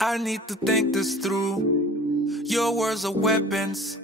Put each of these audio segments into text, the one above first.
I need to think this through. Your words are weapons.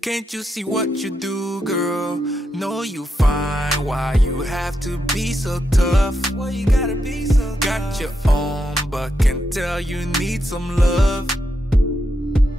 Can't you see what you do, girl? Know you fine. Why you have to be so tough? Why you gotta be so Got your own, but can tell you need some love.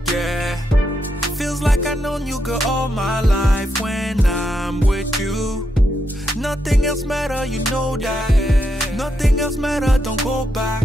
Yeah. Feels like I known you girl all my life when I'm with you. Nothing else matter, you know that. Nothing else matter, don't go back.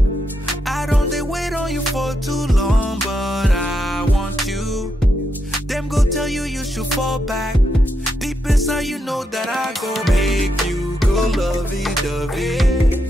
For too long, but I want you. Them go tell you you should fall back. Deep inside, you know that I go make you go lovey dovey.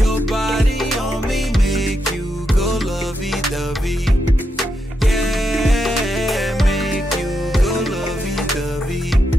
Your body on me make you go lovey dovey. Yeah, make you go lovey dovey.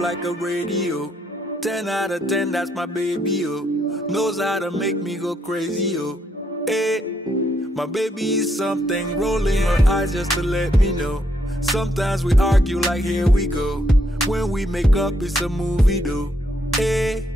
Like a radio. 10 out of 10, that's my baby, yo. Knows how to make me go crazy, yo. Hey, eh, my baby is something, rolling her eyes just to let me know. Sometimes we argue like here we go. When we make up, it's a movie, though. Hey,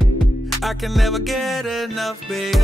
I can never get enough, babe.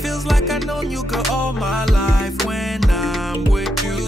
Feels like I known you girl all my life when I'm with you.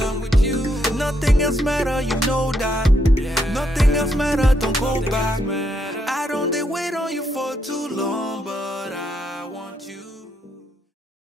Nothing else matter, you know that. Matter, don't go back.